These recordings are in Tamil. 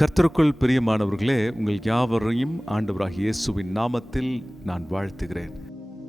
கர்த்தருக்குள் பிரியமானவர்களே உங்கள் யாவரையும் ஆண்டவராக இயேசுவின் நாமத்தில் நான் வாழ்த்துகிறேன்.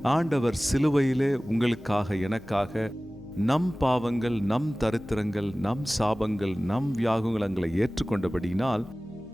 ஆண்டவர் சிலுவையிலே உங்களுக்காக எனக்காக நம் பாவங்கள் நம் தரித்திரங்கள் நம் சாபங்கள் நம் வியாகுங்களங்களை ஏற்றுக்கொண்டபடியினால்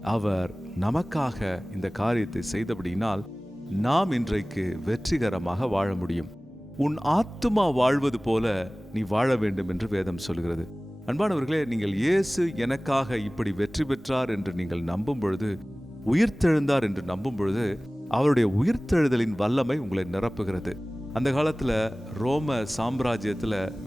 அவர் நமக்காக இந்த காரியத்தை செய்தபடியினால் நாம் இன்றைக்கு வெற்றிகரமாக வாழ முடியும். உன் ஆத்துமா வாழ்வது போல நீ வாழ வேண்டும் என்று வேதம் சொல்கிறது. அன்பானவர்களே நீங்கள் இயேசு எனக்காக இப்படி வெற்றி பெற்றார் என்று நீங்கள் நம்பும் பொழுது உயிர்த்தெழுந்தார் என்று நம்பும் பொழுது அவருடைய உயிர்த்தெழுதலின் வல்லமை உங்களை நிரப்புகிறது. அந்த காலத்துல ரோம சாம்ராஜ்யத்துல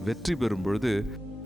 வெற்றி பெறும் பொழுது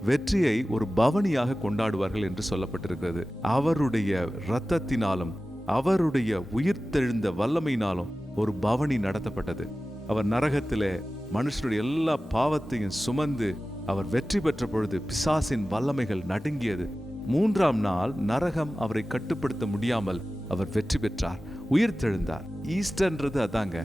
வெற்றியை ஒரு பவனியாக கொண்டாடுவார்கள் என்று சொல்லப்பட்டிருக்கிறது. அவருடைய இரத்தத்தினாலும் அவருடைய உயிர்த்தெழுந்த வல்லமையினாலும் ஒரு பவனி நடத்தப்பட்டது. அவர் நரகத்திலே மனுஷனுடைய எல்லா பாவத்தையும் சுமந்து அவர் வெற்றி பெற்ற பொழுது பிசாசின் வல்லமைகள் நடுங்கியது. மூன்றாம் நாள் நரகம் அவரை கட்டுப்படுத்த முடியாமல் அவர் வெற்றி பெற்றார் உயிர்த்தெழுந்தார். ஈஸ்டர்ன்றது அதாங்க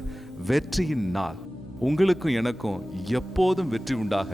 வெற்றியின் நாள். உங்களுக்கும் எனக்கும் எப்போதும் வெற்றி உண்டாக.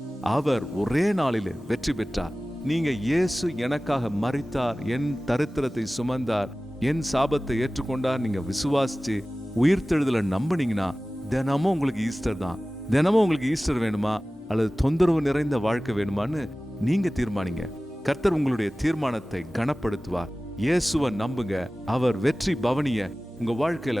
அவர் ஒரே நாளில் வெற்றி பெற்றார். நீங்க இயேசு எனக்காக மறித்தார் என் தரித்திரத்தை சுமந்தார் என் சாபத்தை ஏற்றுக்கொண்டார் நீங்க விசுவாசிச்சு உயிர்த்தெழுதலை நம்புனீங்கன்னா தினமும் உங்களுக்கு ஈஸ்டர் தான். தினமும் உங்களுக்கு ஈஸ்டர் வேணுமா? அல்லது தொந்தரவு நிறைந்த வாழ்க்கை வேணுமான்னு நீங்க தீர்மானிங்க. கர்த்தர் உங்களுடைய தீர்மானத்தை கனப்படுத்துவார் இயேசுவை நம்புங்க. அவர் வெற்றி பவனிய உங்க வாழ்க்கையில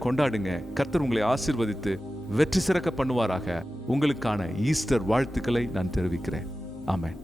கொண்டாடுங்க. கர்த்தர் உங்களை ஆசீர்வதித்து வெற்றி சிறக்க பண்ணுவாராக. உங்களுக்கான ஈஸ்டர் வாழ்த்துக்களை நான் தெரிவிக்கிறேன். ஆமென்.